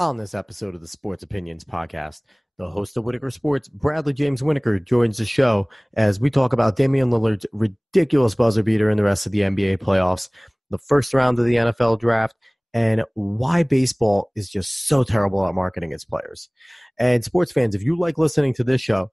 On this episode of the Sports Opinions Podcast, the host of Whitaker Sports, Bradley James Whitaker, joins the show as we talk about Damian Lillard's ridiculous buzzer beater in the rest of the NBA playoffs, the first round of the NFL draft, and why baseball is just so terrible at marketing its players. And sports fans, if you like listening to this show,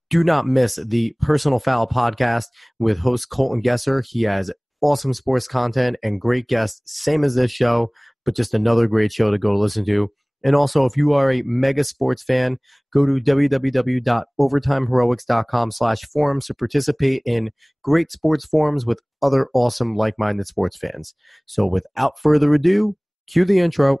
do not miss the Personal Foul podcast with host Colton Gesser. He has awesome sports content and great guests, same as this show but just another great show to go listen to. And also, if you are a mega sports fan, go to www.overtimeheroics.com slash forums to participate in great sports forums with other awesome like-minded sports fans. So without further ado, cue the intro.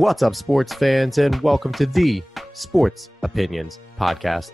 What's up, sports fans, and welcome to the Sports Opinions Podcast.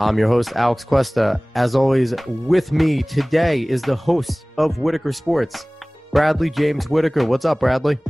I'm your host, Alex Cuesta. As always, with me today is the host of Whitaker Sports, Bradley James Whitaker. What's up, Bradley?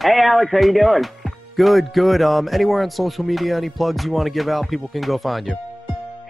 Hey, Alex, how you doing? Good, good. Um, anywhere on social media, any plugs you want to give out, people can go find you.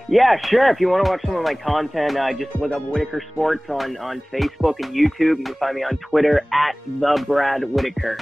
Yeah, sure. If you want to watch some of my content, uh, just look up Whitaker Sports on, on Facebook and YouTube. You can find me on Twitter at the Brad Whitaker.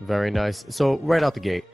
Very nice. So right out the gate,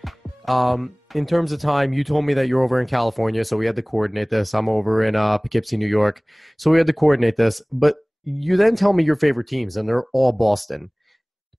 um, in terms of time, you told me that you're over in California, so we had to coordinate this. I'm over in uh, Poughkeepsie, New York, so we had to coordinate this. But you then tell me your favorite teams, and they're all Boston.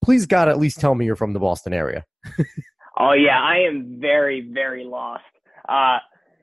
Please, God, at least tell me you're from the Boston area. oh yeah, I am very, very lost. Uh,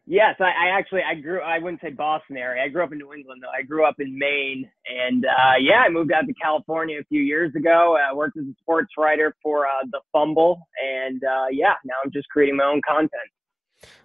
Yes, I, I, actually I grew I wouldn't say Boston area. I grew up in New England though. I grew up in Maine, and uh, yeah, I moved out to California a few years ago. I worked as a sports writer for uh, the Fumble, and uh, yeah, now I'm just creating my own content.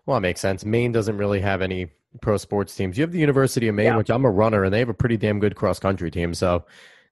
Well, that makes sense. Maine doesn't really have any pro sports teams. You have the University of Maine, yeah. which I'm a runner, and they have a pretty damn good cross country team. So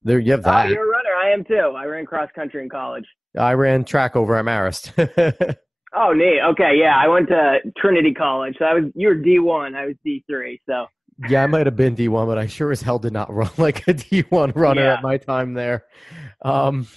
there you have oh, that. you're a runner. I am too. I ran cross country in college. I ran track over at Marist. Oh, neat. Okay, yeah, I went to Trinity College. So I was you were D one, I was D three. So yeah, I might have been D one, but I sure as hell did not run like a D one runner yeah. at my time there. Um,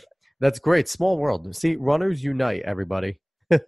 that's great. Small world. See, runners unite, everybody. All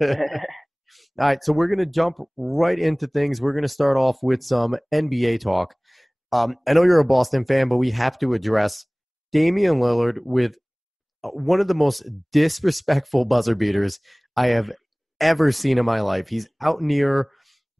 right, so we're gonna jump right into things. We're gonna start off with some NBA talk. Um, I know you're a Boston fan, but we have to address Damian Lillard with uh, one of the most disrespectful buzzer beaters I have ever seen in my life. He's out near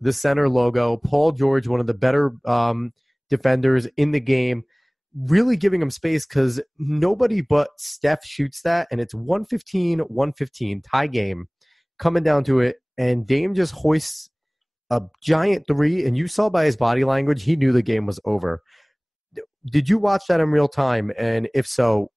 the center logo. Paul George, one of the better um, defenders in the game, really giving him space because nobody but Steph shoots that, and it's 115 115 tie game coming down to it. And Dame just hoists a giant three, and you saw by his body language, he knew the game was over. Did you watch that in real time? And if so,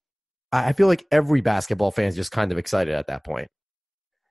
I feel like every basketball fan is just kind of excited at that point.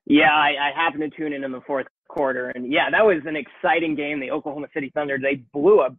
Yeah, I, I happened to tune in in the fourth quarter, and yeah, that was an exciting game. The Oklahoma City Thunder they blew a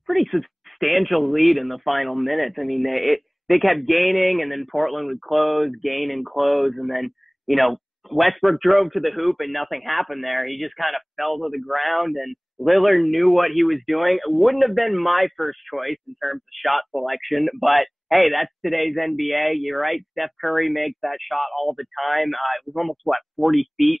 pretty substantial lead in the final minutes. I mean, they it, they kept gaining, and then Portland would close, gain, and close, and then you know Westbrook drove to the hoop and nothing happened there. He just kind of fell to the ground, and Lillard knew what he was doing. It wouldn't have been my first choice in terms of shot selection, but hey, that's today's NBA. You're right. Steph Curry makes that shot all the time. Uh, it was almost what 40 feet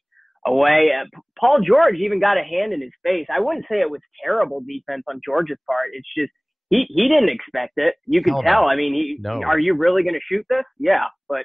away. Uh, Paul George even got a hand in his face. I wouldn't say it was terrible defense on George's part. It's just he he didn't expect it. You could tell. I mean, he, no. are you really going to shoot this? Yeah, but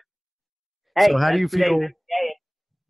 hey, so how do you feel?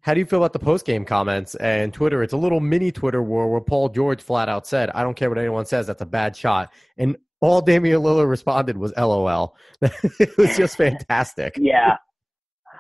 How do you feel about the post game comments and Twitter? It's a little mini Twitter war where Paul George flat out said, "I don't care what anyone says. That's a bad shot." And all Damian Lillard responded was LOL. it was just fantastic. yeah.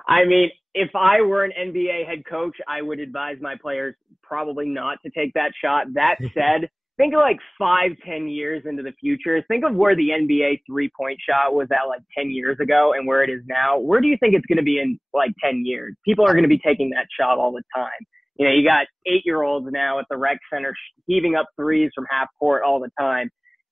I mean, if I were an NBA head coach, I would advise my players probably not to take that shot. That said, think of like five, ten years into the future. Think of where the NBA three point shot was at like 10 years ago and where it is now. Where do you think it's going to be in like 10 years? People are going to be taking that shot all the time. You know, you got eight year olds now at the rec center heaving up threes from half court all the time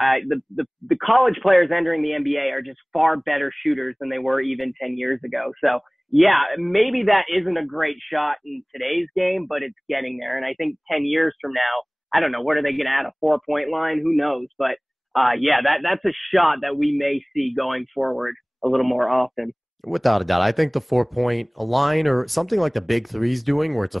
uh, the, the, the college players entering the NBA are just far better shooters than they were even 10 years ago. So yeah, maybe that isn't a great shot in today's game, but it's getting there. And I think 10 years from now, I don't know, what are they going to add a four point line? Who knows? But uh, yeah, that, that's a shot that we may see going forward. a little more often. Without a doubt, I think the four point line or something like the big three's doing, where it's a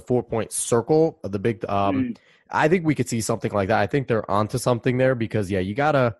four point circle of the big. Um, mm. I think we could see something like that. I think they're onto something there because yeah, you gotta.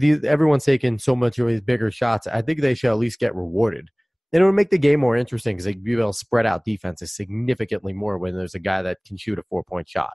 Everyone's taking so much of these bigger shots. I think they should at least get rewarded. And it would make the game more interesting because they'd be able to spread out defenses significantly more when there's a guy that can shoot a four point shot.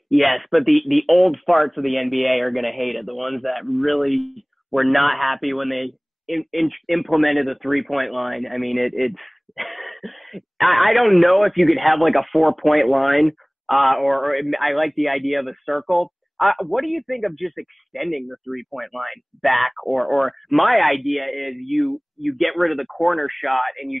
Yes, but the the old farts of the NBA are going to hate it. The ones that really were not happy when they in, in, implemented the three point line. I mean, it, it's. I, I don't know if you could have like a four point line, uh, or, or I like the idea of a circle. Uh, what do you think of just extending the three point line back? Or, or my idea is you you get rid of the corner shot and you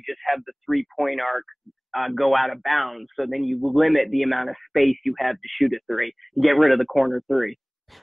just have the three point arc uh, go out of bounds. So then you limit the amount of space you have to shoot a three. Get rid of the corner three.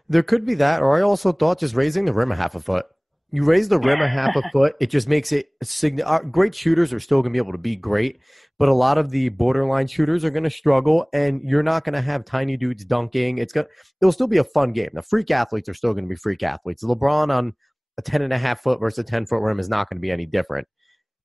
There could be that, or I also thought just raising the rim a half a foot. You raise the rim a half a foot, it just makes it sign- uh, great shooters are still going to be able to be great, but a lot of the borderline shooters are going to struggle, and you're not going to have tiny dudes dunking. It's going it'll still be a fun game. The freak athletes are still going to be freak athletes. LeBron on a 10 and a half foot versus a 10 foot rim is not going to be any different.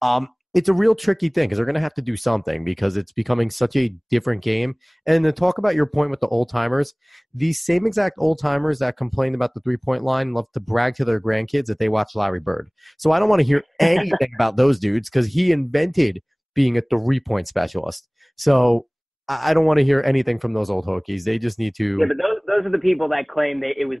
Um, it's a real tricky thing because they're going to have to do something because it's becoming such a different game. And to talk about your point with the old timers, these same exact old timers that complain about the three point line love to brag to their grandkids that they watch Larry Bird. So I don't want to hear anything about those dudes because he invented being a three point specialist. So I don't want to hear anything from those old Hokies. They just need to. Yeah, but those those are the people that claim that it was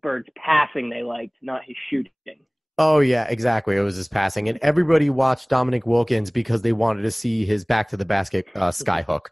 Bird's passing they liked, not his shooting. Oh yeah, exactly. It was his passing, and everybody watched Dominique Wilkins because they wanted to see his back to the basket uh, skyhook.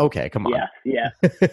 Okay, come on. Yeah,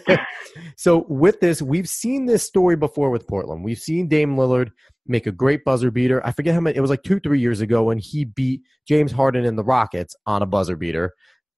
yeah. so with this, we've seen this story before with Portland. We've seen Dame Lillard make a great buzzer beater. I forget how many. It was like two, three years ago when he beat James Harden in the Rockets on a buzzer beater,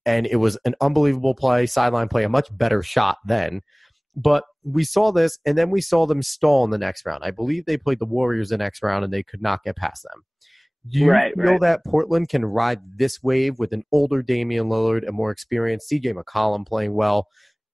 and it was an unbelievable play, sideline play, a much better shot then. But we saw this, and then we saw them stall in the next round. I believe they played the Warriors the next round, and they could not get past them. Do you right, feel right. that Portland can ride this wave with an older Damian Lillard, a more experienced CJ McCollum playing well,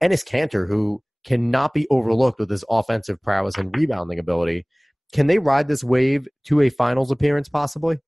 Enes Kanter, who cannot be overlooked with his offensive prowess and rebounding ability? Can they ride this wave to a finals appearance possibly?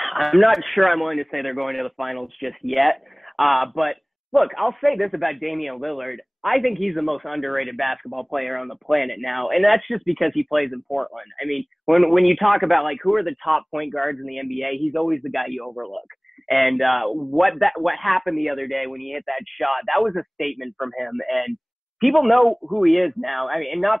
I'm not sure I'm willing to say they're going to the finals just yet. Uh, but look, I'll say this about Damian Lillard. I think he's the most underrated basketball player on the planet now, and that's just because he plays in Portland. I mean, when when you talk about like who are the top point guards in the NBA, he's always the guy you overlook. And uh, what that what happened the other day when he hit that shot, that was a statement from him, and people know who he is now. I mean, and not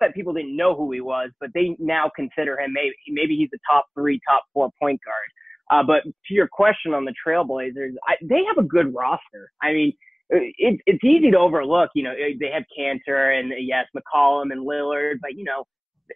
that people didn't know who he was, but they now consider him maybe maybe he's a top three, top four point guard. Uh, but to your question on the Trailblazers, I, they have a good roster. I mean, it, it's easy to overlook. You know, eh, they have Kanter and yes, McCollum and Lillard, but you know,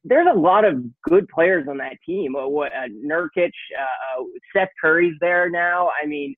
there's a lot of good players on that team. What uh, Nurkic, uh, uh, Seth Curry's there now. I mean,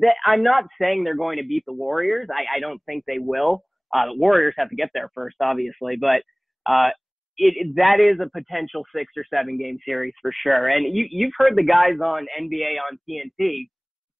that, I'm not saying they're going to beat the Warriors. I, I don't think they will. Uh, the Warriors have to get there first, obviously, but uh, it, that is a potential six or seven game series for sure. And you, you've heard the guys on NBA on TNT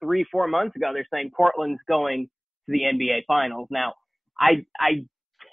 three, four months ago, they're saying Portland's going to the NBA Finals. Now, I I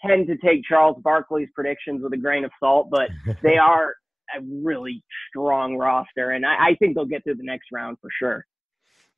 tend to take Charles Barkley's predictions with a grain of salt, but they are a really strong roster, and I, I think they'll get through the next round for sure.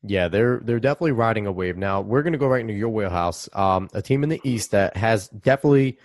Yeah, they're they're definitely riding a wave. Now we're going to go right into your wheelhouse. Um, a team in the East that has definitely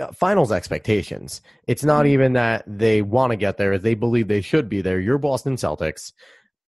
uh, finals expectations. It's not mm-hmm. even that they want to get there; they believe they should be there. Your Boston Celtics.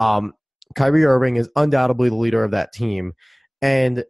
Um, Kyrie Irving is undoubtedly the leader of that team. And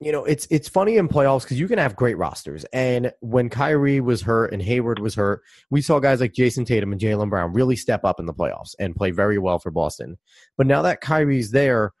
you know, it's it's funny in playoffs because you can have great rosters. And when Kyrie was hurt and Hayward was hurt, we saw guys like Jayson Tatum and Jaylen Brown really step up in the playoffs and play very well for Boston. But now that Kyrie's there,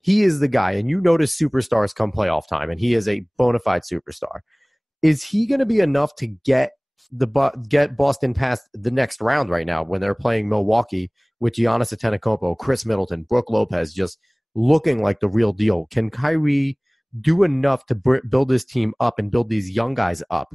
he is the guy. And you notice superstars come playoff time, and he is a bona fide superstar. Is he going to be enough to get the get Boston past the next round right now when they're playing Milwaukee with Giannis Antetokounmpo, Khris Middleton, Brook Lopez just looking like the real deal. Can Kyrie do enough to build his team up and build these young guys up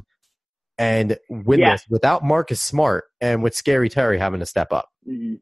and win yeah. this without Marcus Smart and with Scary Terry having to step up? Mm-hmm.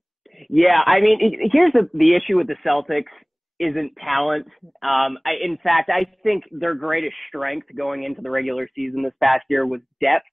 Yeah, I mean, here's the, the issue with the Celtics isn't talent. Um, I, in fact, I think their greatest strength going into the regular season this past year was depth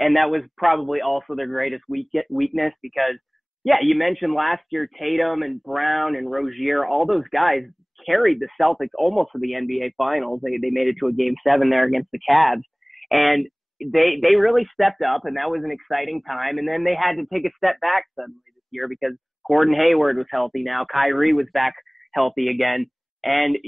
and that was probably also their greatest weak- weakness because yeah, you mentioned last year Tatum and Brown and Rozier, all those guys carried the Celtics almost to the NBA Finals. They they made it to a Game Seven there against the Cavs, and they they really stepped up, and that was an exciting time. And then they had to take a step back suddenly this year because Gordon Hayward was healthy now, Kyrie was back healthy again, and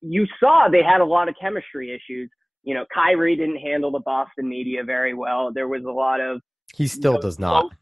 you saw they had a lot of chemistry issues. You know, Kyrie didn't handle the Boston media very well. There was a lot of he still you know, does not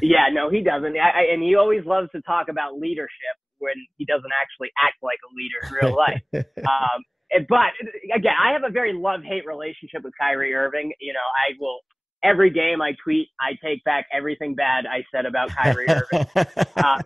yeah, no, he doesn't. I, I, and he always loves to talk about leadership when he doesn't actually act like a leader in real life. um, but again, I have a very love hate relationship with Kyrie Irving. You know, I will every game I tweet, I take back everything bad I said about Kyrie Irving. Uh,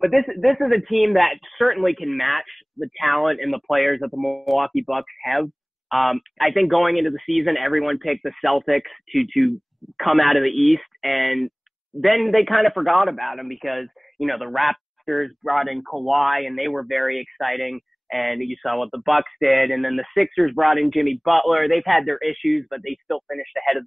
but this this is a team that certainly can match the talent and the players that the Milwaukee Bucks have. Um, I think going into the season, everyone picked the Celtics to to come out of the East, and then they kind of forgot about them because you know the Raptors brought in Kawhi and they were very exciting. And you saw what the Bucks did, and then the Sixers brought in Jimmy Butler. They've had their issues, but they still finished ahead of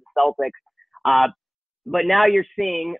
the Celtics. Uh, but now you're seeing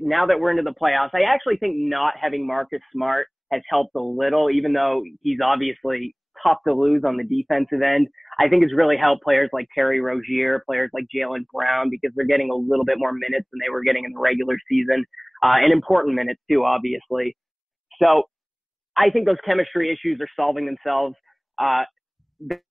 now that we're into the playoffs, I actually think not having Marcus Smart has helped a little, even though he's obviously tough to lose on the defensive end. I think it's really helped players like Terry Rozier, players like Jaylen Brown, because they're getting a little bit more minutes than they were getting in the regular season, uh, and important minutes too, obviously. So I think those chemistry issues are solving themselves. Uh,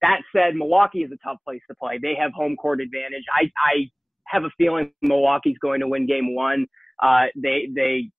that said, Milwaukee is a tough place to play. They have home court advantage. I, I have a feeling Milwaukee's going to win game one. Uh, they they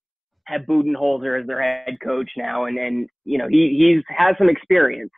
have Budenholzer as their head coach now, and and you know he he's has some experience.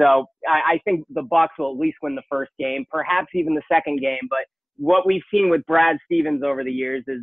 So I, I think the Bucks will at least win the first game, perhaps even the second game. But what we've seen with Brad Stevens over the years is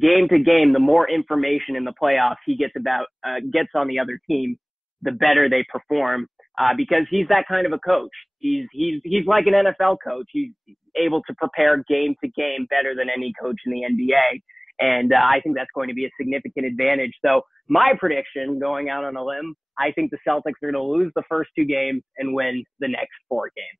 game to game, the more information in the playoffs he gets about uh, gets on the other team, the better they perform. Uh, because he's that kind of a coach. He's he's he's like an NFL coach. He's able to prepare game to game better than any coach in the NBA. And uh, I think that's going to be a significant advantage. So my prediction going out on a limb, I think the Celtics are going to lose the first two games and win the next four games.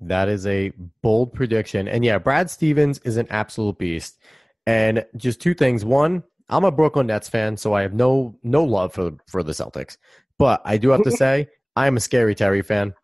That is a bold prediction. And yeah, Brad Stevens is an absolute beast. And just two things. One, I'm a Brooklyn Nets fan, so I have no no love for for the Celtics. But I do have to say, I am a scary Terry fan.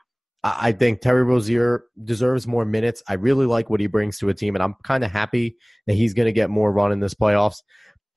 I think Terry Rozier deserves more minutes. I really like what he brings to a team, and I'm kind of happy that he's going to get more run in this playoffs.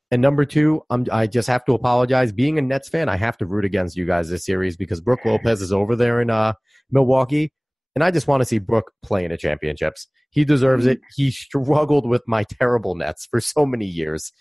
And number two, I'm, I just have to apologize. Being a Nets fan, I have to root against you guys this series because Brook Lopez is over there in uh, Milwaukee, and I just want to see Brook play in the championships. He deserves it. He struggled with my terrible Nets for so many years,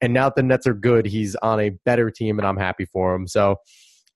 and now that the Nets are good, he's on a better team, and I'm happy for him. So,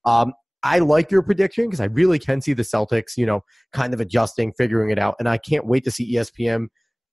um, I like your prediction because I really can see the Celtics, you know, kind of adjusting, figuring it out. And I can't wait to see ESPN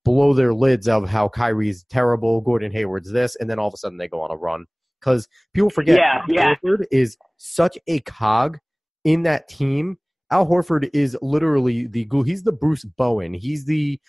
blow their lids of how Kyrie's terrible, Gordon Hayward's this, and then all of a sudden they go on a run. Because people forget yeah, Al yeah. Horford is such a cog in that team. Al Horford is literally the glue. He's the Bruce Bowen. He's the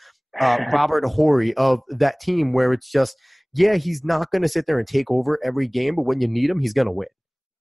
uh, Robert Horry of that team where it's just, yeah, he's not going to sit there and take over every game, but when you need him, he's going to win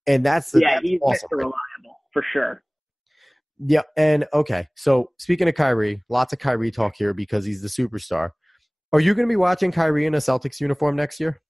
and that's yeah, that's he's awesome. reliable for sure. Yeah, and okay. So speaking of Kyrie, lots of Kyrie talk here because he's the superstar. Are you going to be watching Kyrie in a Celtics uniform next year?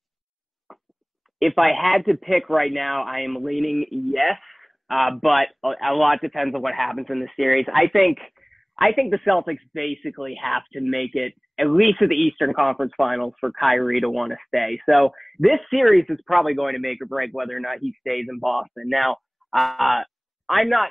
If I had to pick right now, I am leaning yes, uh, but a, lot depends on what happens in the series. I think I think the Celtics basically have to make it at least to the Eastern Conference Finals for Kyrie to want to stay. So this series is probably going to make or break whether or not he stays in Boston. Now, uh, I'm not.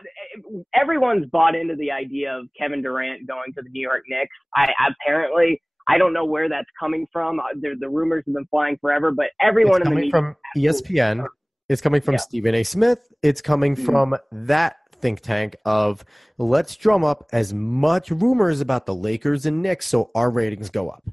Everyone's bought into the idea of Kevin Durant going to the New York Knicks. I apparently I don't know where that's coming from. Uh, the, the rumors have been flying forever, but everyone it's in coming the from ESPN. It's coming from yeah. Stephen A. Smith. It's coming mm-hmm. from that think tank of let's drum up as much rumors about the Lakers and Knicks so our ratings go up.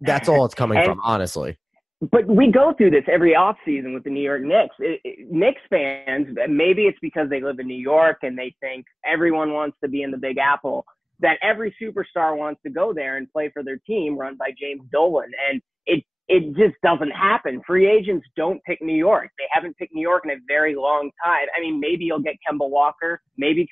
That's all it's coming and, from, honestly. But we go through this every offseason with the New York Knicks. It, it, Knicks fans, maybe it's because they live in New York and they think everyone wants to be in the Big Apple, that every superstar wants to go there and play for their team run by James Dolan. And it it just doesn't happen. Free agents don't pick New York. They haven't picked New York in a very long time. I mean, maybe you'll get Kemba Walker. Maybe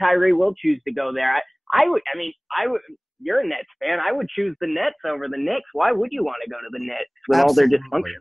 Kyrie will choose to go there. I, I would. I mean, I would. You're a Nets fan. I would choose the Nets over the Knicks. Why would you want to go to the Nets with Absolutely. all their dysfunction?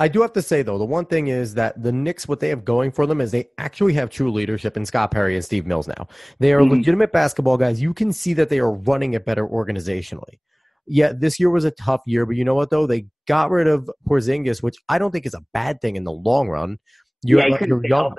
I do have to say though, the one thing is that the Knicks, what they have going for them is they actually have true leadership in Scott Perry and Steve Mills now. They are mm-hmm. legitimate basketball guys. You can see that they are running it better organizationally. Yeah, this year was a tough year, but you know what though? They got rid of Porzingis, which I don't think is a bad thing in the long run. You yeah, let your young,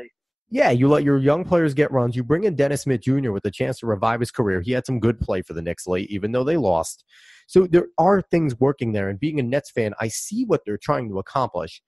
yeah, you let your young players get runs. You bring in Dennis Smith Jr. with a chance to revive his career. He had some good play for the Knicks late, even though they lost. So there are things working there. And being a Nets fan, I see what they're trying to accomplish.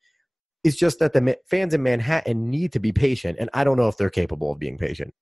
It's just that the fans in Manhattan need to be patient, and I don't know if they're capable of being patient.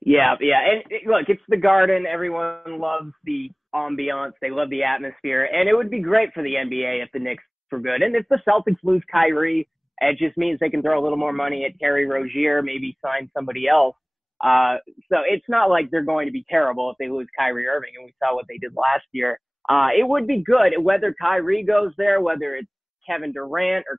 Yeah, yeah, and look, it's the Garden. Everyone loves the ambiance. They love the atmosphere, and it would be great for the NBA if the Knicks were good. And if the Celtics lose Kyrie, it just means they can throw a little more money at Terry Rozier, maybe sign somebody else. Uh, so it's not like they're going to be terrible if they lose Kyrie Irving, and we saw what they did last year. Uh, it would be good whether Kyrie goes there, whether it's Kevin Durant or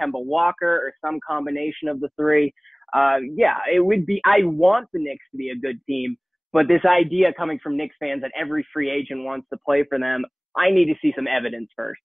Kemba Walker or some combination of the three. Uh, yeah, it would be. I want the Knicks to be a good team, but this idea coming from Knicks fans that every free agent wants to play for them, I need to see some evidence first.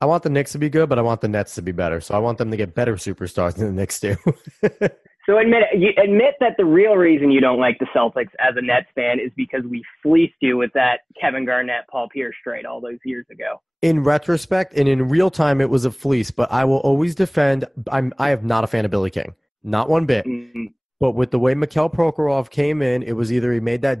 I want the Knicks to be good, but I want the Nets to be better. So I want them to get better superstars than the Knicks do. so admit you admit that the real reason you don't like the Celtics as a Nets fan is because we fleeced you with that Kevin Garnett, Paul Pierce trade all those years ago. In retrospect and in real time, it was a fleece. But I will always defend. I'm I am not a fan of Billy King, not one bit. Mm-hmm. But with the way Mikhail Prokhorov came in, it was either he made that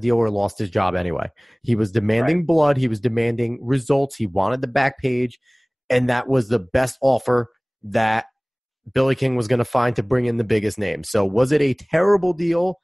deal or lost his job anyway. He was demanding right. blood. He was demanding results. He wanted the back page and that was the best offer that Billy King was going to find to bring in the biggest name. So was it a terrible deal?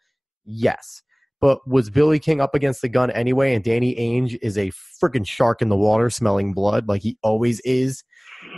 Yes. But was Billy King up against the gun anyway? And Danny Ainge is a freaking shark in the water smelling blood like he always is.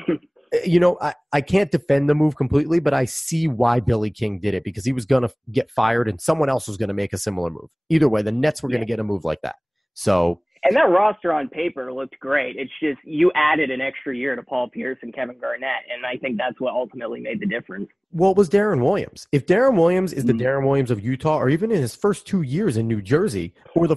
you know, I, I can't defend the move completely, but I see why Billy King did it because he was going to get fired and someone else was going to make a similar move. Either way, the Nets were yeah. going to get a move like that. So and that roster on paper looked great. It's just you added an extra year to Paul Pierce and Kevin Garnett, and I think that's what ultimately made the difference. Well, it was Deron Williams. If Deron Williams is the mm-hmm. Deron Williams of Utah, or even in his first two years in New Jersey, or the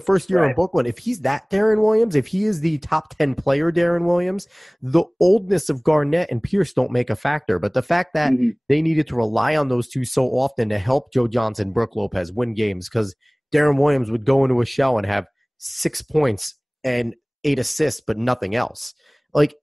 first year right. in Brooklyn, if he's that Deron Williams, if he is the top 10 player Deron Williams, the oldness of Garnett and Pierce don't make a factor. But the fact that mm-hmm. they needed to rely on those two so often to help Joe Johnson, Brook Lopez win games, because Deron Williams would go into a shell and have six points and eight assists, but nothing else. Like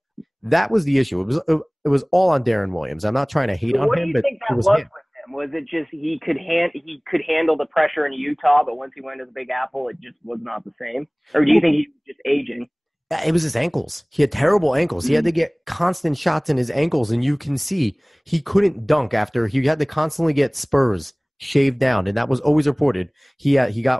that was the issue. It was it was all on Deron Williams. I'm not trying to hate so on him, but it was, was him. Was it just he could hand he could handle the pressure in Utah, but once he went to the Big Apple, it just was not the same? Or do you think he was just aging? It was his ankles. He had terrible ankles. Mm-hmm. He had to mm-hmm. get constant shots in his ankles, and you can see he couldn't dunk after he had to constantly get spurs shaved down, and that was always reported. He had, he got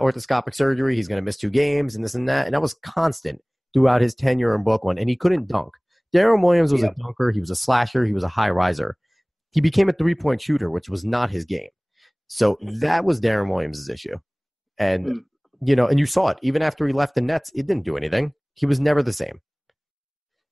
orthoscopic surgery. He's going to miss two games, and this and that, and that was constant throughout his tenure in Brooklyn. And he couldn't dunk. Deron Williams was yeah. a dunker. He was a slasher. He was a high riser. He became a three point shooter, which was not his game. So that was Deron Williams' issue, and mm. you know, and you saw it even after he left the Nets. It didn't do anything. He was never the same.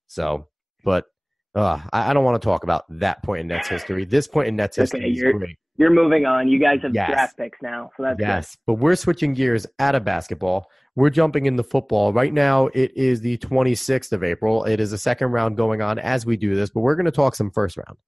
So, but uh, I, I, don't want to talk about that point in Nets history. This point in Nets history okay, is great you're moving on. You guys have yes. draft picks now, so that's yes. Good. But we're switching gears out of basketball. We're jumping into football right now. It is the 26th of April. It is a second round going on as we do this, but we're going to talk some first round.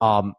Um,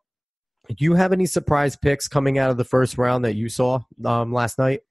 do you have any surprise picks coming out of the first round that you saw um, last night?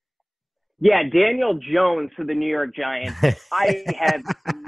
Yeah, Daniel Jones for the New York Giants. I have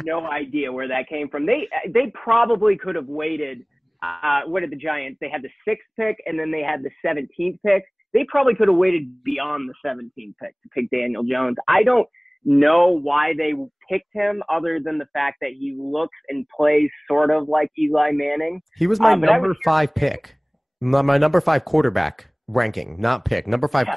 no idea where that came from. They they probably could have waited uh, what did the Giants? They had the sixth pick and then they had the 17th pick. They probably could have waited beyond the 17th pick to pick Daniel Jones. I don't know why they picked him other than the fact that he looks and plays sort of like Eli Manning. He was my uh, number was five pick, my number five quarterback ranking, not pick, number five yeah.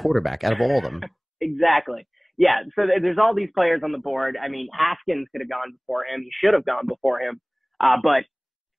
quarterback out of all of them. exactly. Yeah. So there's all these players on the board. I mean, Haskins could have gone before him. He should have gone before him. Uh, but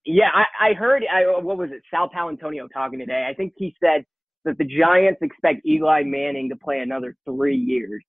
yeah, I, I heard. I, what was it? Sal Paolantonio talking today. I think he said that the Giants expect Eli Manning to play another three years.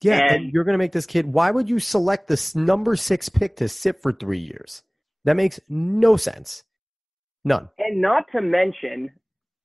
Yeah, and, and you're going to make this kid. Why would you select this number six pick to sit for three years? That makes no sense. None. And not to mention,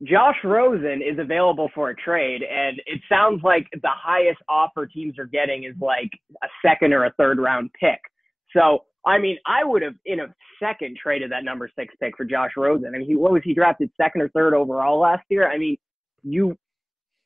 Josh Rosen is available for a trade, and it sounds like the highest offer teams are getting is like a second or a third round pick. So I mean, I would have in a second traded that number six pick for Josh Rosen. I mean, he what was he drafted second or third overall last year? I mean, you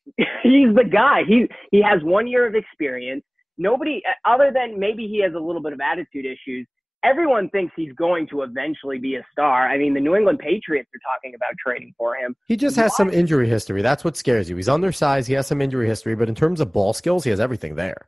he's the guy. He he has one year of experience. Nobody uh, other than maybe he has a little bit of attitude issues. Everyone thinks he's going to eventually be a star. I mean, the New England Patriots are talking about trading for him. He just has Why? some injury history. That's what scares you. He's undersized. He has some injury history, but in terms of ball skills, he has everything there.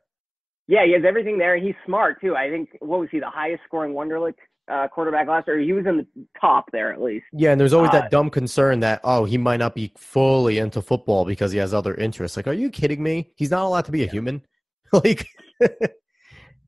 Yeah, he has everything there. He's smart too. I think what was he the highest scoring Wonderlic uh, quarterback last year? He was in the top there at least. Yeah, and there's always uh, that dumb concern that oh he might not be fully into football because he has other interests. Like, are you kidding me? He's not allowed to be a human. like.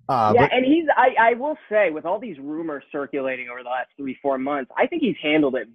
Uh, yeah, but, and he's. I, I will say, with all these rumors circulating over the last three, four months, I think he's handled it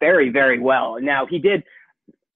very, very well. Now he did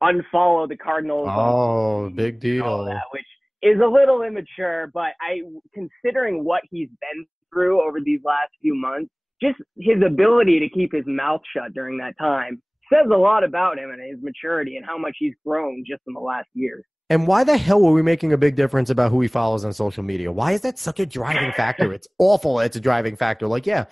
unfollow the Cardinals. Oh, big deal. That, which is a little immature, but I, considering what he's been through over these last few months, just his ability to keep his mouth shut during that time says a lot about him and his maturity and how much he's grown just in the last year. And why the hell were we making a big difference about who he follows on social media? Why is that such a driving factor? it's awful. It's a driving factor. Like, yeah,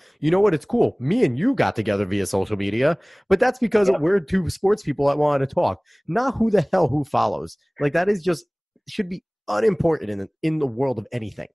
you know what? It's cool. Me and you got together via social media, but that's because yep. we're two sports people that wanted to talk, not who the hell who follows. Like, that is just should be unimportant in the, in the world of anything.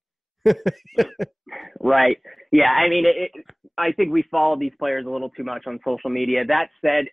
right. Yeah. I mean, it, I think we follow these players a little too much on social media. That said,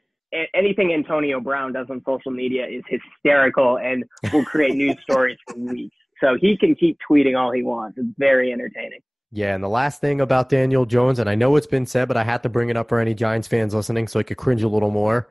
anything Antonio Brown does on social media is hysterical and will create news stories for weeks. So he can keep tweeting all he wants. It's very entertaining. Yeah, and the last thing about Daniel Jones, and I know it's been said, but I had to bring it up for any Giants fans listening so I could cringe a little more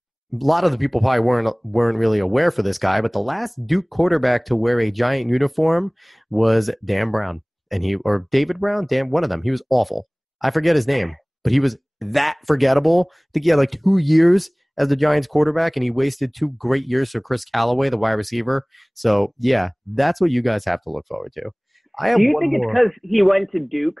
a lot of the people probably weren't weren't really aware for this guy, but the last Duke quarterback to wear a giant uniform was Dan Brown, and he or David Brown, Dan, one of them. He was awful. I forget his name, but he was that forgettable. I think he had like two years as the Giants quarterback, and he wasted two great years for Chris Calloway, the wide receiver. So yeah, that's what you guys have to look forward to. I have Do you think more. it's because he went to Duke?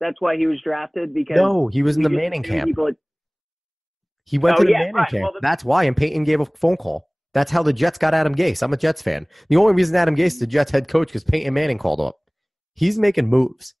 That's why he was drafted? Because no, he was in the Manning camp. People he went oh, to the yeah, Manning right. camp. Well, the- That's why. And Peyton gave a phone call. That's how the Jets got Adam Gase. I'm a Jets fan. The only reason Adam Gase is the Jets head coach because Peyton Manning called up. He's making moves.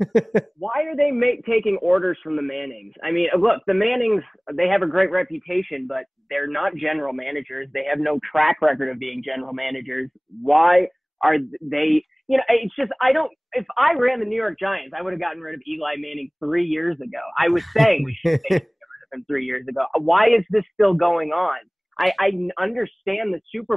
Why are they make, taking orders from the Mannings? I mean, look, the Mannings, they have a great reputation, but they're not general managers. They have no track record of being general managers. Why are they, you know, it's just, I don't, if I ran the New York Giants, I would have gotten rid of Eli Manning three years ago. I was saying we should take him three years ago. Why is this still going on? I, I understand the Super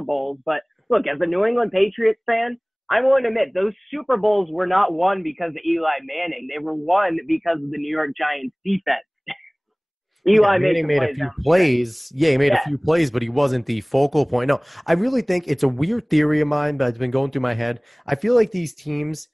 Bowls, but look, as a New England Patriots fan, I'm willing to admit those Super Bowls were not won because of Eli Manning. They were won because of the New York Giants defense. Eli yeah, Manning made a few plays. Yeah, he made yeah. a few plays, but he wasn't the focal point. No, I really think it's a weird theory of mine, but it's been going through my head. I feel like these teams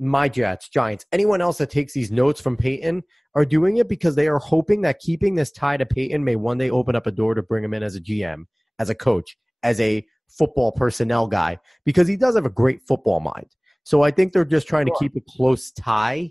my Jets, Giants, anyone else that takes these notes from Peyton are doing it because they are hoping that keeping this tie to Peyton may one day open up a door to bring him in as a GM, as a coach, as a football personnel guy, because he does have a great football mind. So I think they're just trying to keep a close tie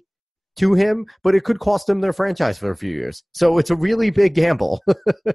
to him, but it could cost them their franchise for a few years. So it's a really big gamble.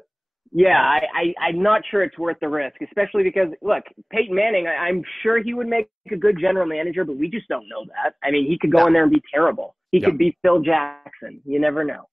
Yeah, I, I, am not sure it's worth the risk, especially because, look, Peyton Manning, I, am sure he would make a good general manager, but we just don't know that. I mean, he could go yeah. in there and be terrible. He yeah. could be Phil Jackson. You never know.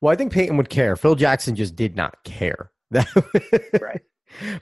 Well, I think Peyton would care. Phil Jackson just did not care. right.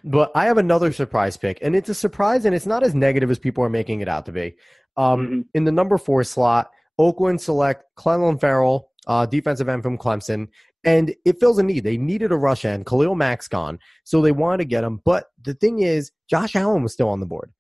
But I have another surprise pick, and it's a surprise, and it's not as negative as people are making it out to be. Um, mm-hmm. In the number four slot, Oakland select Clelin Farrell, uh, defensive end from Clemson, and it fills a need. They needed a rush end. Khalil Mack's gone, so they wanted to get him. But the thing is, Josh Allen was still on the board,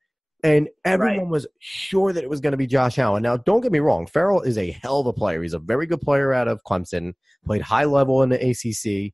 and everyone right. was sure that it was going to be Josh Allen. Now, don't get me wrong, Ferrell is a hell of a player. He's a very good player out of Clemson. Played high level in the ACC.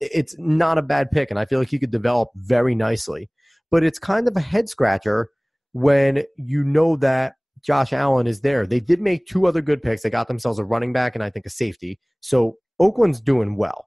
It's not a bad pick, and I feel like he could develop very nicely. But it's kind of a head scratcher when you know that Josh Allen is there. They did make two other good picks. They got themselves a running back and I think a safety. So Oakland's doing well.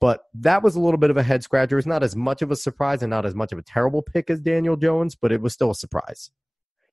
But that was a little bit of a head scratcher. It's not as much of a surprise and not as much of a terrible pick as Daniel Jones, but it was still a surprise.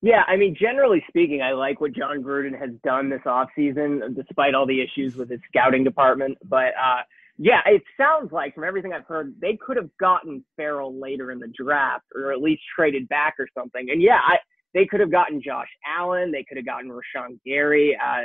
Yeah, I mean, generally speaking, I like what Jon Gruden has done this offseason, despite all the issues with his scouting department. But uh, yeah, it sounds like from everything I've heard, they could have gotten Ferrell later in the draft, or at least traded back or something. And yeah, I, they could have gotten Josh Allen, they could have gotten Rashan Gary. Uh,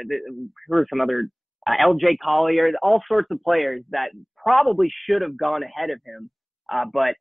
were some other uh, LJ Collier, all sorts of players that probably should have gone ahead of him. Uh, but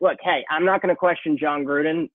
look, hey, I'm not going to question Jon Gruden.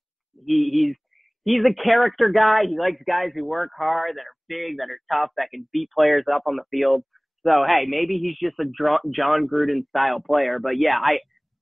He, he's he's a character guy. He likes guys who work hard, that are big, that are tough, that can beat players up on the field. So hey, maybe he's just a Jon Gruden style player. But yeah, I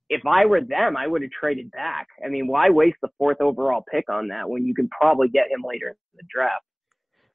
if I were them, I would have traded back. I mean, why waste the fourth overall pick on that when you can probably get him later in the draft?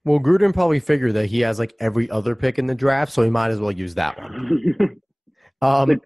Well, Gruden probably figured that he has like every other pick in the draft, so he might as well use that one. um,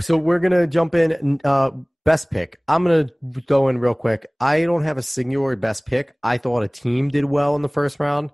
so we're gonna jump in. Uh, best pick. I'm gonna go in real quick. I don't have a singular best pick. I thought a team did well in the first round.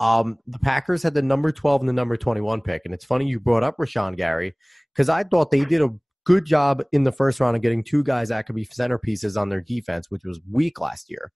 Um, the Packers had the number 12 and the number 21 pick, and it's funny you brought up Rashan Gary because I thought they did a good job in the first round of getting two guys that could be centerpieces on their defense, which was weak last year.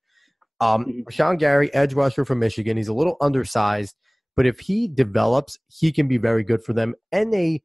Um, mm-hmm. Gary, edge rusher from Michigan, he's a little undersized, but if he develops, he can be very good for them. And they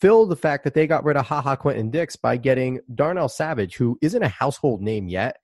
fill the fact that they got rid of Ha Ha Clinton-Dix by getting Darnell Savage, who isn't a household name yet,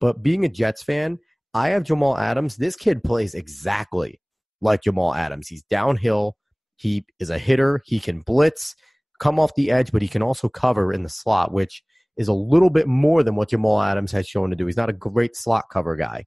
but being a Jets fan, I have Jamal Adams. This kid plays exactly like Jamal Adams. He's downhill. He is a hitter. He can blitz come off the edge, but he can also cover in the slot, which is a little bit more than what Jamal Adams has shown to do. He's not a great slot cover guy.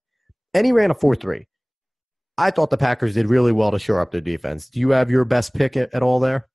And he ran a 4 3. I thought the Packers did really well to shore up their defense. Do you have your best pick at, at all there?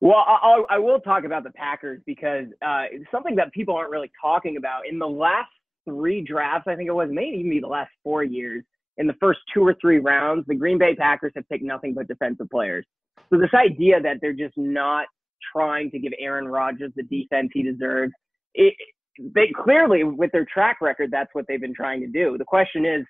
Well, I'll, I will talk about the Packers because uh, something that people aren't really talking about. In the last three drafts, I think it was, maybe even the last four years, in the first two or three rounds, the Green Bay Packers have picked nothing but defensive players. So this idea that they're just not trying to give Aaron Rodgers the defense he deserves. It, they clearly, with their track record, that's what they've been trying to do. The question is,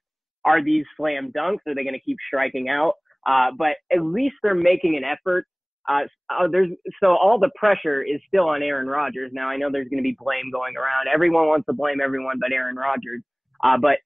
are these slam dunks? Are they going to keep striking out? Uh, but at least they're making an effort. Uh, uh, there's so all the pressure is still on Aaron Rodgers. Now I know there's going to be blame going around. Everyone wants to blame everyone but Aaron Rodgers. Uh, but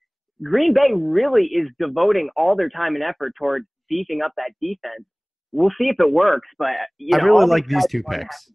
Green Bay really is devoting all their time and effort towards beefing up that defense we'll see if it works. But you know, I really like these two picks.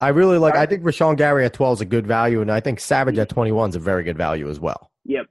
I really like. I think Rashan Gary at twelve is a good value, and I think Savage at twenty one is a very good value as well. Yep.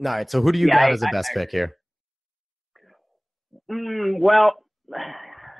All right. So who do you yeah, got I, as the best I, pick here? Mm, well,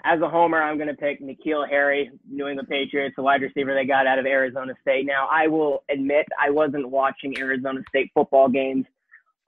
as a homer, I'm going to pick N'Keal Harry, New England Patriots, the wide receiver they got out of Arizona State. Now, I will admit I wasn't watching Arizona State football games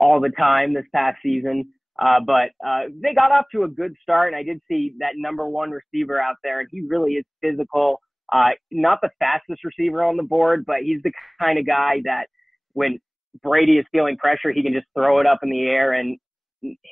all the time this past season. Uh, but uh, they got off to a good start, and I did see that number one receiver out there, and he really is physical. Uh, not the fastest receiver on the board, but he's the kind of guy that when Brady is feeling pressure, he can just throw it up in the air, and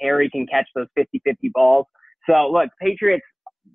Harry can catch those 50-50 balls. So look, Patriots,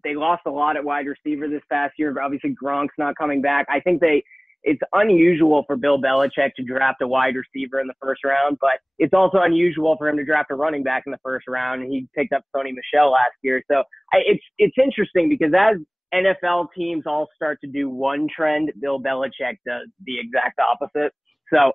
they lost a lot at wide receiver this past year. Obviously, Gronk's not coming back. I think they it's unusual for Bill Belichick to draft a wide receiver in the first round, but it's also unusual for him to draft a running back in the first round. And he picked up Sony Michel last year, so I, it's it's interesting because as NFL teams all start to do one trend, Bill Belichick does the exact opposite. So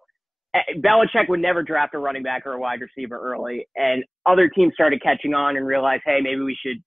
eh, Belichick would never draft a running back or a wide receiver early, and other teams started catching on and realized, hey, maybe we should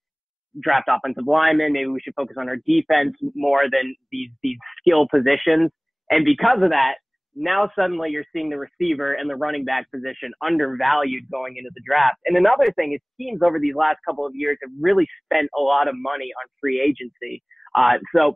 draft offensive linemen. Maybe we should focus on our defense more than these these skill positions. And because of that, now suddenly you're seeing the receiver and the running back position undervalued going into the draft. And another thing is teams over these last couple of years have really spent a lot of money on free agency. Uh, so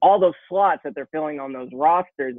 all those slots that they're filling on those rosters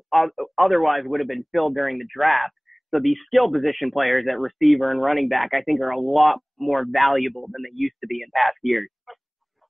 otherwise would have been filled during the draft. So these skill position players at receiver and running back, I think, are a lot more valuable than they used to be in past years.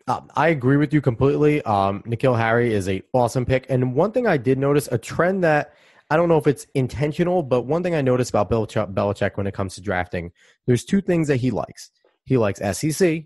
Um, I agree with you completely. Um, N'Keal Harry is a awesome pick, and one thing I did notice a trend that I don't know if it's intentional, but one thing I noticed about Belichick, Belichick when it comes to drafting, there's two things that he likes. He likes SEC,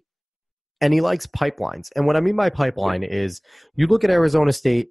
and he likes pipelines. And what I mean by pipeline is, you look at Arizona State.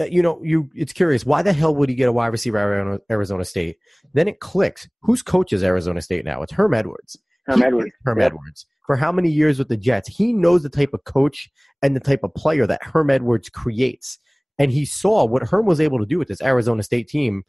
Uh, you know, you it's curious why the hell would he get a wide receiver Arizona, Arizona State? Then it clicks. Whose coaches Arizona State now? It's Herm Edwards. Herm Edwards. Herm yep. Edwards for how many years with the Jets. He knows the type of coach and the type of player that Herm Edwards creates. And he saw what Herm was able to do with this Arizona State team.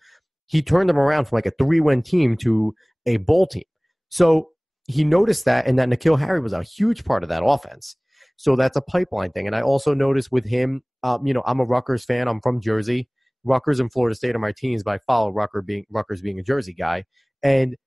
He turned them around from like a three win team to a bowl team. So he noticed that, and that N'Keal Harry was a huge part of that offense. So that's a pipeline thing. And I also noticed with him, um, you know, I'm a Rutgers fan. I'm from Jersey. Rutgers and Florida State are my teams, but I follow Rutgers being Rutgers being a Jersey guy. And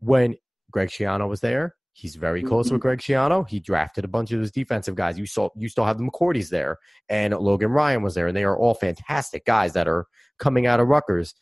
when Greg Schiano was there, He's very close mm-hmm. with Greg Schiano. He drafted a bunch of his defensive guys. You saw you still have the McCourties there, and Logan Ryan was there, and they are all fantastic guys that are coming out of Rutgers.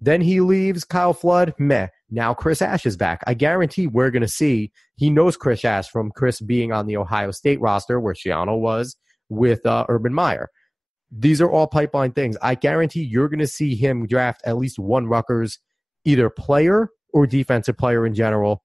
Then he leaves Kyle Flood. Meh. Now Chris Ash is back. I guarantee we're going to see. He knows Chris Ash from Chris being on the Ohio State roster where Schiano was with uh, Urban Meyer. These are all pipeline things. I guarantee you're going to see him draft at least one Rutgers either player or defensive player in general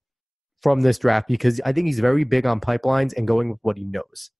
from this draft because I think he's very big on pipelines and going with what he knows.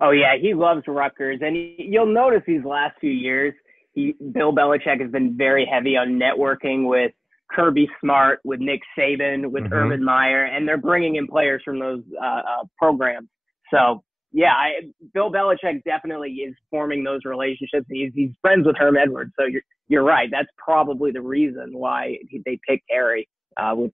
Oh yeah, he loves Rutgers, and he, you'll notice these last few years, he Bill Belichick has been very heavy on networking with Kirby Smart, with Nick Saban, with mm-hmm. Urban Meyer, and they're bringing in players from those uh, uh, programs. So yeah, I, Bill Belichick definitely is forming those relationships. He's, he's friends with Herm Edwards, so you're you're right. That's probably the reason why they picked Harry uh, with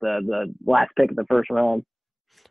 the the last pick of the first round.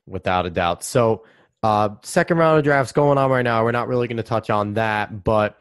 Without a doubt. So, uh, second round of drafts going on right now. We're not really going to touch on that, but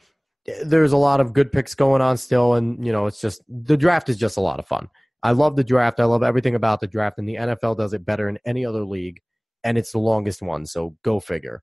there's a lot of good picks going on still, and you know, it's just the draft is just a lot of fun. I love the draft. I love everything about the draft, and the NFL does it better than any other league, and it's the longest one. So go figure.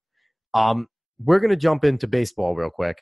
Um, we're going to jump into baseball real quick.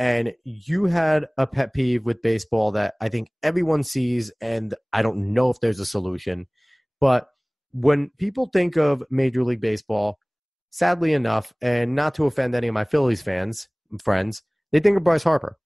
And you had a pet peeve with baseball that I think everyone sees, and I don't know if there's a solution. But when people think of Major League Baseball, sadly enough, and not to offend any of my Phillies fans, friends, they think of Bryce Harper.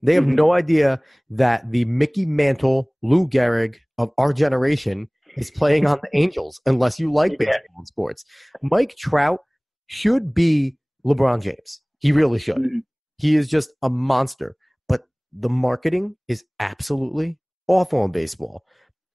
They have mm-hmm. no idea that the Mickey Mantle, Lou Gehrig of our generation is playing on the Angels, unless you like baseball yeah. and sports. Mike Trout should be LeBron James. He really should. Mm-hmm. He is just a monster. But the marketing is absolutely awful in baseball.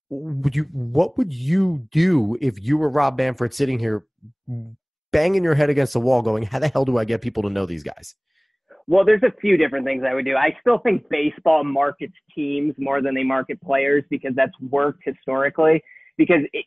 Would you what would you do if you were Rob Manfred sitting here banging your head against the wall going, How the hell do I get people to know these guys? Well, there's a few different things I would do. I still think baseball markets teams more than they market players because that's worked historically because it,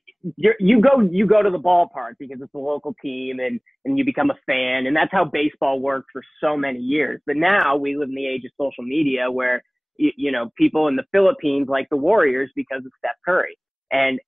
you go you go to the ballpark because it's a local team and and you become a fan and that's how baseball worked for so many years. But now we live in the age of social media where you, you know people in the Philippines like the Warriors because of Steph Curry and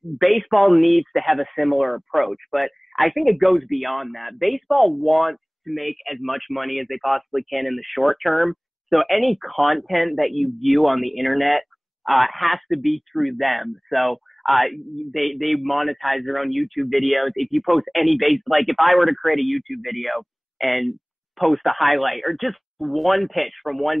baseball needs to have a similar approach. But I think it goes beyond that. Baseball wants to make as much money as they possibly can in the short term. So any content that you view on the internet uh, has to be through them. So uh, they they monetize their own YouTube videos. If you post any base, like if I were to create a YouTube video and post a highlight or just one pitch from one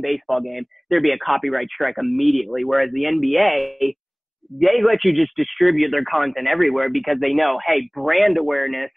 baseball game, there'd be a copyright strike immediately. Whereas the NBA, they let you just distribute their content everywhere because they know, hey, brand awareness,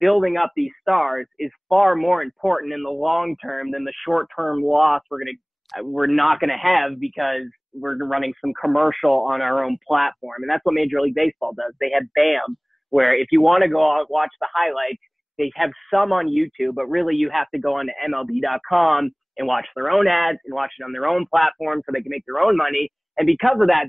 building up these stars is far more important in the long term than the short term loss we're gonna we're not gonna have because we're running some commercial on our own platform. And that's what Major League Baseball does. They have BAM, where if you want to go out watch the highlights, they have some on YouTube, but really you have to go on to MLB.com and watch their own ads and watch it on their own platform so they can make their own money. And because of that,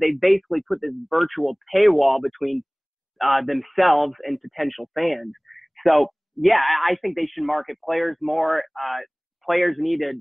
they basically put this virtual paywall between uh, themselves and potential fans. So yeah, I think they should market players more. Uh, players need to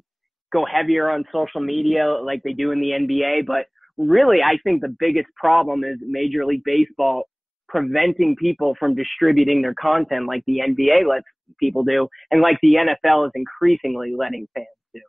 go heavier on social media like they do in the NBA. But really, I think the biggest problem is Major League Baseball preventing people from distributing their content like the NBA lets people do, and like the NFL is increasingly letting fans do.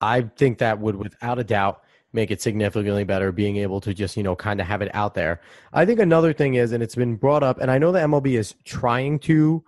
I think that would, without a doubt, make it significantly better being able to just you know kind of have it out there i think another thing is and it's been brought up and i know the mlb is trying to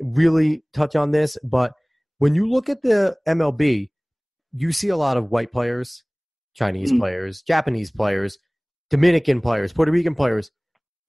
really touch on this but when you look at the mlb you see a lot of white players, Chinese mm. players, Japanese players, Dominican players, Puerto Rican players.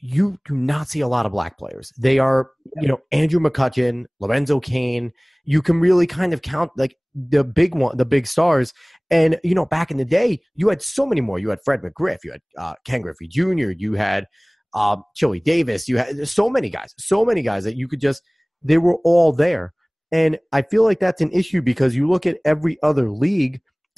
You do not see a lot of black players. They are, you know, Andrew McCutchen, Lorenzo Cain. You can really kind of count like the big one, the big stars. And you know, back in the day, you had so many more. You had Fred McGriff, you had uh, Ken Griffey Jr., you had um, Chili Davis, you had so many guys, so many guys that you could just. They were all there. And I feel like that's an issue because you look at every other league,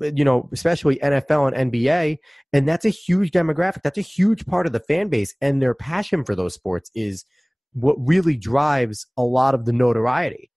you know, especially NFL and NBA, and that's a huge demographic. That's a huge part of the fan base, and their passion for those sports is what really drives a lot of the notoriety.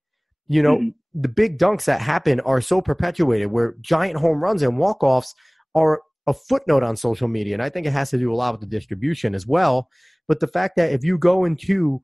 You know, mm-hmm. the big dunks that happen are so perpetuated where giant home runs and walk-offs are a footnote on social media. And I think it has to do a lot with the distribution as well. But the fact that if you go into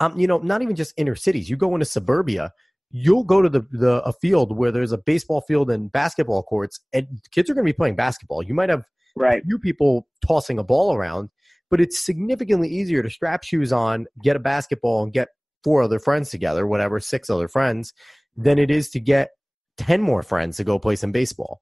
um, you know, not even just inner cities. You go into suburbia, you'll go to the, the a field where there's a baseball field and basketball courts, and kids are going to be playing basketball. You might have right. a few people tossing a ball around, but it's significantly easier to strap shoes on, get a basketball, and get four other friends together, whatever, six other friends, than it is to get 10 more friends to go play some baseball.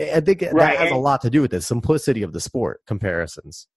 I think right. that has a lot to do with the simplicity of the sport comparisons.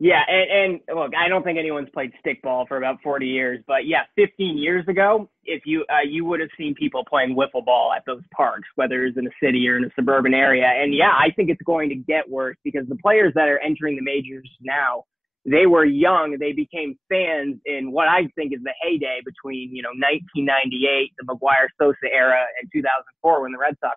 Yeah, and, and look, I don't think anyone's played stickball for about 40 years, but yeah, 15 years ago, if you uh, you would have seen people playing wiffle ball at those parks, whether it's in a city or in a suburban area. And yeah, I think it's going to get worse because the players that are entering the majors now, they were young, they became fans in what I think is the heyday between you know 1998, the McGwire Sosa era, and 2004 when the Red Sox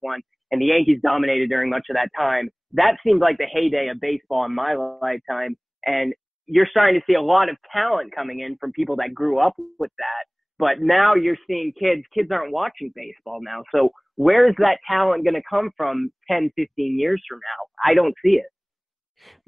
won and the Yankees dominated during much of that time. That seemed like the heyday of baseball in my lifetime. And you're starting to see a lot of talent coming in from people that grew up with that. But now you're seeing kids, kids aren't watching baseball now. So where's that talent going to come from 10, 15 years from now? I don't see it.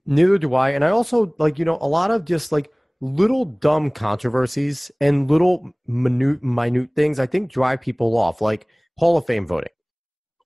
Neither do I. And I also like, you know, a lot of just like little dumb controversies and little minute, minute things I think drive people off, like Hall of Fame voting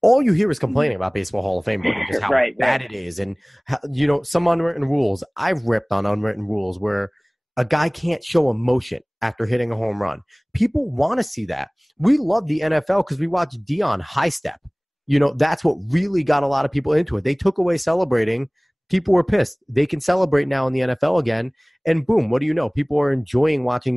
all you hear is complaining about baseball Hall of Fame voting, just how right, bad right. it is, and how, you know some unwritten rules. I've ripped on unwritten rules where a guy can't show emotion after hitting a home run. People want to see that. We love the NFL because we watch Deion high step. You know that's what really got a lot of people into it. They took away celebrating. People were pissed. They can celebrate now in the NFL again, and boom! What do you know? People are enjoying watching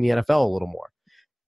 the NFL a little more.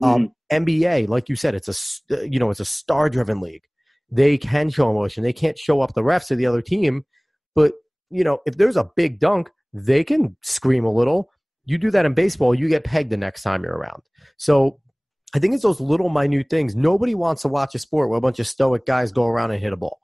Mm. Um, NBA, like you said, it's a you know it's a star driven league they can show emotion. They can't show up the refs of the other team, but you know, if there's a big dunk, they can scream a little. You do that in baseball, you get pegged the next time you're around. So I think it's those little minute things. Nobody wants to watch a sport where a bunch of stoic guys go around and hit a ball.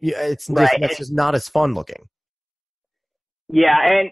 Yeah, it's right. just, that's just not as fun looking. Yeah, and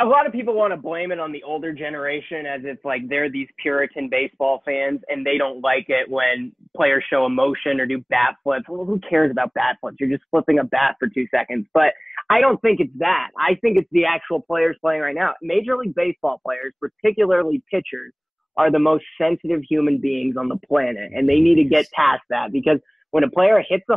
a lot of people want to blame it on the older generation as it's like they're these Puritan baseball fans and they don't like it when players show emotion or do bat flips. Well, who cares about bat flips? You're just flipping a bat for two seconds. But I don't think it's that. I think it's the actual players playing right now. Major League Baseball players, particularly pitchers, are the most sensitive human beings on the planet. And they need to get past that because when a player hits a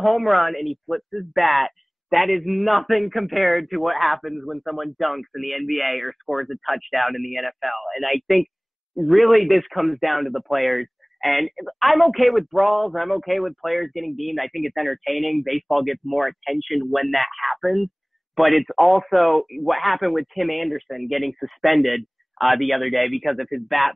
home run and he flips his bat, that is nothing compared to what happens when someone dunks in the NBA or scores a touchdown in the NFL. And I think really this comes down to the players. And I'm okay with brawls. I'm okay with players getting beamed. I think it's entertaining. Baseball gets more attention when that happens. But it's also what happened with Tim Anderson getting suspended uh, the other day because of his bat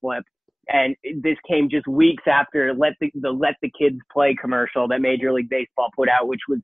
flip. And this came just weeks after let the, the let the kids play commercial that Major League Baseball put out, which was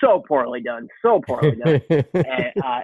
so poorly done, so poorly done. and uh,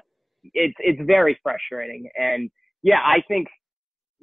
it's it's very frustrating. And yeah, I think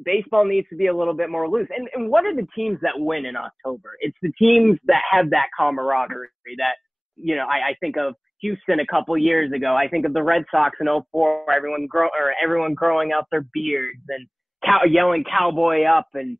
baseball needs to be a little bit more loose. And, and what are the teams that win in October? It's the teams that have that camaraderie that, you know, I, I think of Houston a couple years ago. I think of the Red Sox in 04, everyone grow or everyone growing out their beards and cow, yelling cowboy up and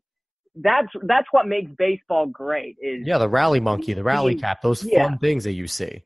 that's that's what makes baseball great is yeah the rally monkey the rally cap those yeah. fun things that you see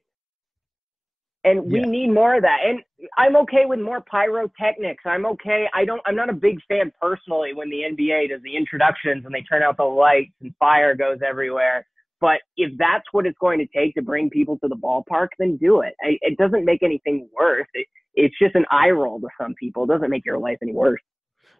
and we yeah. need more of that. And i'm okay with more pyrotechnics. I'm okay. I don't i'm not a big fan personally when the nba does the introductions and they turn out the lights and fire goes everywhere. But if that's what it's going to take to bring people to the ballpark then do it. It doesn't make anything worse. It, it's just an eye roll to some people. It doesn't make your life any worse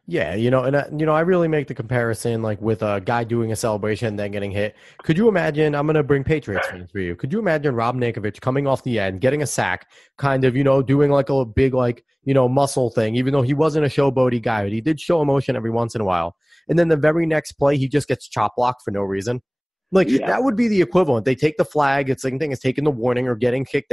yeah, you know, and uh, you know, I really make the comparison like with a guy doing a celebration and then getting hit. Could you imagine? I'm going to bring Patriots fans for you. Could you imagine Rob Ninkovich coming off the end, getting a sack, kind of, you know, doing like a big like you know muscle thing, even though he wasn't a showboaty guy, but he did show emotion every once in a while. And then the very next play, he just gets chop blocked for no reason. Like yeah. that would be the equivalent. They take the flag. It's the same thing as taking the warning or getting kicked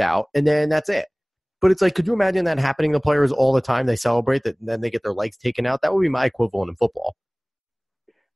out, and then that's it. But it's like, could you imagine that happening to players all the time? They celebrate that, and then they get their legs taken out. That would be my equivalent in football.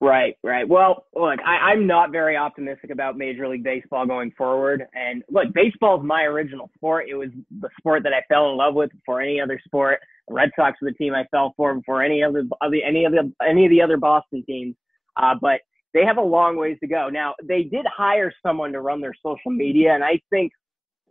Right, right. Well, look, I, am not very optimistic about Major League Baseball going forward. And look, baseball is my original sport. It was the sport that I fell in love with before any other sport. The Red Sox were the team I fell for before any other, any of the any of the other Boston teams. Uh, but they have a long ways to go. Now, they did hire someone to run their social media, and I think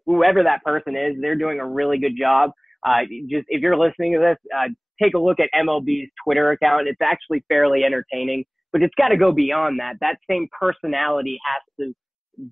whoever that person is, they're doing a really good job. uh, just if you're listening to this, uh, take a look at MLB's Twitter account. It's actually fairly entertaining, but it's got to go beyond that. That same personality has to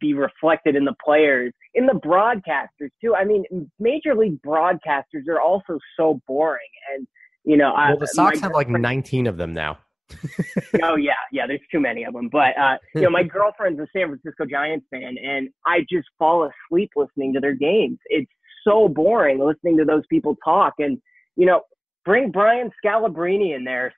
be reflected in the players, in the broadcasters too. I mean, major league broadcasters are also so boring, and you know, well, the Sox have like 19 of them now. oh yeah, yeah. There's too many of them. But uh, you know, my girlfriend's a San Francisco Giants fan, and I just fall asleep listening to their games. It's so boring listening to those people talk. And you know, bring Brian Scalabrine in there,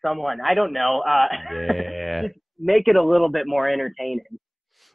someone. I don't know. Uh, yeah. just make it a little bit more entertaining.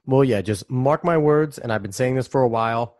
Well, yeah. Just mark my words, and I've been saying this for a while.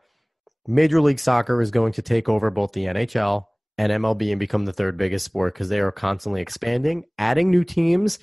Major League Soccer is going to take over both the NHL and MLB and become the third biggest sport because they are constantly expanding, adding new teams.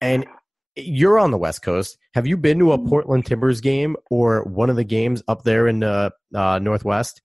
And you're on the West Coast. Have you been to a Portland Timbers game or one of the games up there in the uh, Northwest?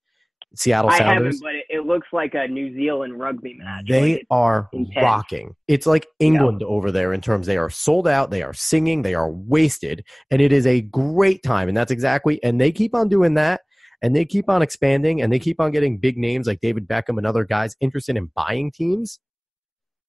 Seattle Sounders. I haven't, but it, it, looks like a New Zealand rugby match. They like are intense. rocking. It's like England yeah. over there in terms they are sold out, they are singing, they are wasted, and it is a great time. And that's exactly, and they keep on doing that and they keep on expanding and they keep on getting big names like David Beckham and other guys interested in buying teams,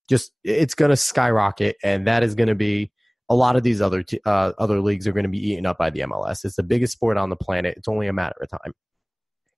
just it's going to skyrocket, and that is going to be a lot of these other t- uh, other leagues are going to be eaten up by the MLS. It's the biggest sport on the planet. It's only a matter of time.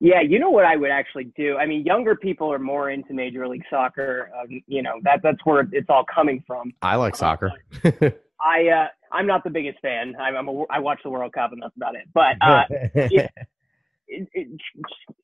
Yeah, you know what I would actually do. I mean, younger people are more into Major League Soccer. Um, you know that that's where it's all coming from. I like soccer. I uh, I'm not the biggest fan. I'm, I'm a, I watch the World Cup and that's about it. But uh, it, it,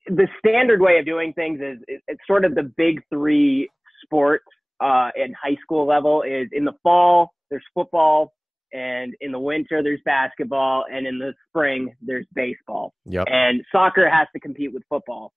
the standard way of doing things is, it's sort of the big three sports uh, in high school level is in the fall there's football and in the winter there's basketball and in the spring there's baseball. Yep. and soccer has to compete with football.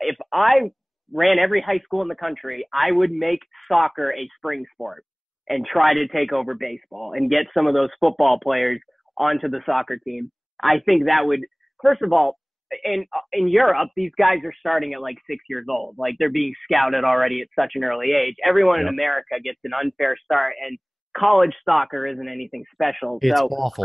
If i ran every high school in the country i would make soccer a spring sport and try to take over baseball and get some of those football players onto the soccer team. I think that would first of all in in Europe, these guys are starting at like six years old. Like they're being scouted already at such an early age. Everyone yep. in America gets an unfair start, and college soccer isn't anything special. It's so awful.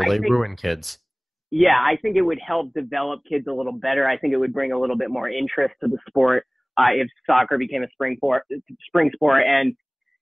they think, ruin kids. Yeah, I think it would help develop kids a little better. I think it would bring a little bit more interest to the sport uh, if soccer became a spring sport. Spring sport, and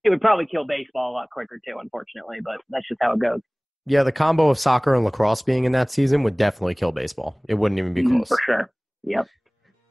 it would probably kill baseball a lot quicker too. Unfortunately, but that's just how it goes. Yeah, the combo of soccer and lacrosse being in that season would definitely kill baseball. It wouldn't even be mm, close. For sure. Yep.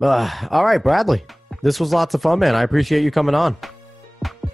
Uh, all right, Bradley. This was lots of fun, man. I appreciate you coming on.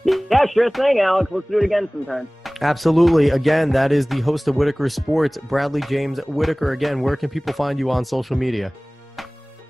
Yeah, sure thing, Alex. Let's do it again sometime. Absolutely. Again, that is the host of Whitaker Sports, Bradley James Whitaker. Again, where can people find you on social media?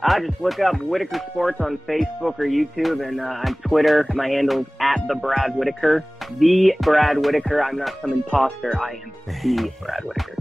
Uh, just look up Whitaker Sports on Facebook or YouTube and uh, on Twitter. My handle is at the Brad Whitaker. The Brad Whitaker. I'm not some imposter. I am the Brad Whitaker.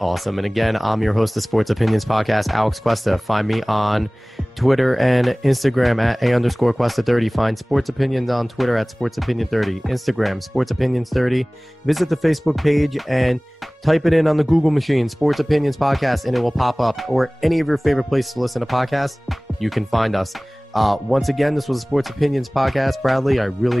Awesome. And again, I'm your host of Sports Opinions Podcast, Alex Cuesta. Find me on Twitter and Instagram at A underscore Cuesta 30. Find Sports Opinions on Twitter at Sports Opinion 30. Instagram, Sports Opinions 30. Visit the Facebook page and type it in on the Google machine, Sports Opinions Podcast, and it will pop up. Or any of your favorite places to listen to podcasts, you can find us. Uh, once again, this was a Sports Opinions Podcast. Bradley, I really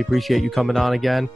appreciate you coming on again.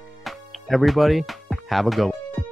Everybody, have a good one.